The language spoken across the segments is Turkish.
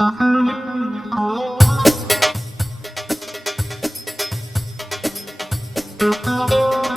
Thank you.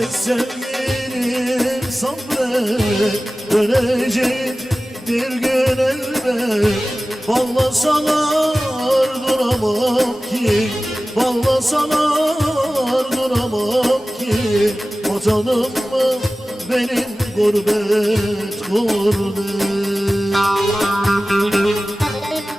Sabret sevgilim sabret. Dönecek bir gün elbet. Bağlasalar duramam ki Bağlasalar duramam ki. Vatanım mı benim gurbet gurbet?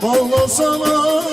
Bağlasalar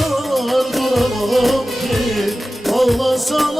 duramam ki Bağlasalar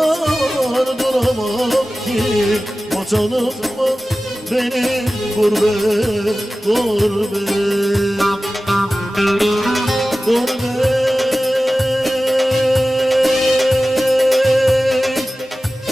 Vatanım mı benim gurbet gurbet? Gurbet.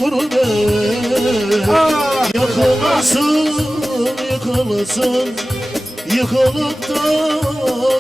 Gurbet Yıkılasın, yıkılasın Yıkılıp da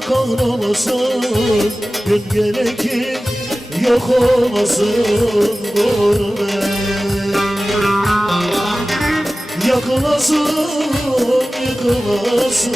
kahrolasın Gün gele ki yok olasın gurbet Yakılasın, yıkılasın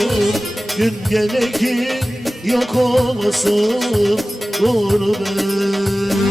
Gün gele ki yok olasın gurbet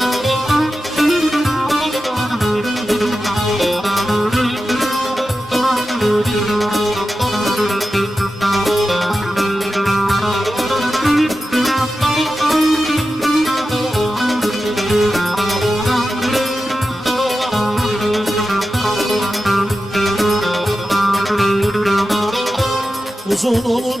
Uzun olur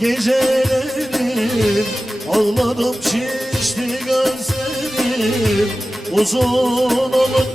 gecelerim Ağladım şişti gözlerim. Uzun olur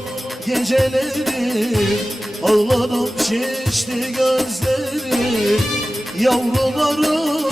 gecelerim Ağladım şişti gözlerim. Yavrularım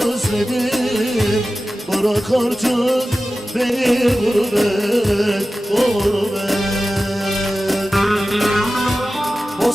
özledim Bırak artık beni gurbet gurbet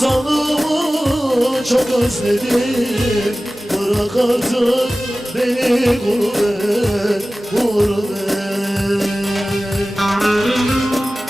çok özledim. Bırak artık beni gurbet Gurbet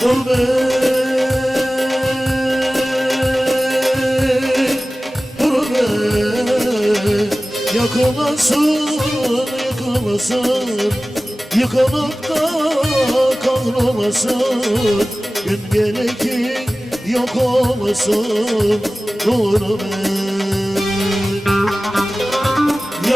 Gurbet Gurbet Yakılasın, yıkılasın Yıkılıp da kahrolasın Gün gele ki yok olasın gurbet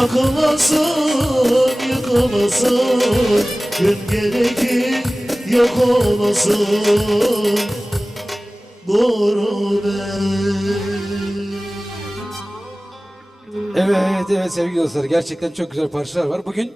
Yakılasın, yıkılasın Gün gele ki yok olasın Evet evet sevgili dostlar gerçekten çok güzel parçalar var. Bugün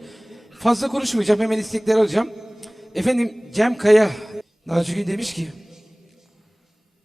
fazla konuşmayacağım hemen istekleri alacağım. Efendim Cem Kaya Naci demiş ki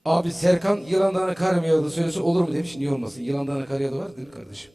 Abi Serkan yılandan kar mı yağdı söylese olur mu demiş. Niye olmasın yılandan kar yağdı var değil mi kardeşim?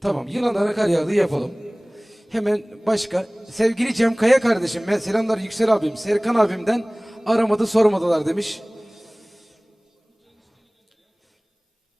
Tamam yılandan kar yağdı yapalım. Hemen başka sevgili Cem Kaya kardeşim ben selamlar Yüksel abim Serkan abimden aramadı sormadılar demiş.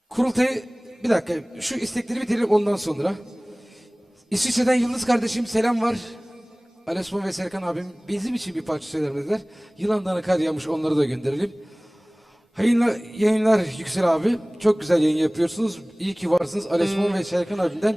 Kurultayı bir dakika şu istekleri bitirelim ondan sonra. İsviçre'den Yıldız kardeşim selam var. Ali Osman ve Serkan abim bizim için bir parça söyler dediler. Yılandan kar yağmış onları da gönderelim. Hayırlı yayınlar Yüksel abi. Çok güzel yayın yapıyorsunuz. İyi ki varsınız. Ali Osman ve Serkan abimden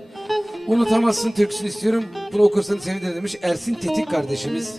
unutamazsın türküsünü istiyorum. Bunu okursanız sevinirim demiş. Ersin Tetik kardeşimiz.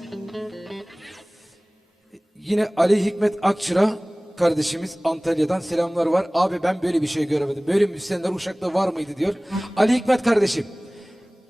Yine Ali Hikmet Akçıra kardeşimiz Antalya'dan selamlar var. Abi ben böyle bir şey göremedim. Böyle müzisyenler Uşak'ta var mıydı diyor. Ali Hikmet kardeşim.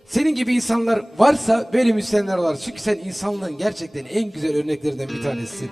Senin gibi insanlar varsa böyle müzisyenler var. Çünkü sen insanlığın gerçekten en güzel örneklerinden bir tanesisin.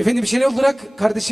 Efendim Şenol Durak kardeşim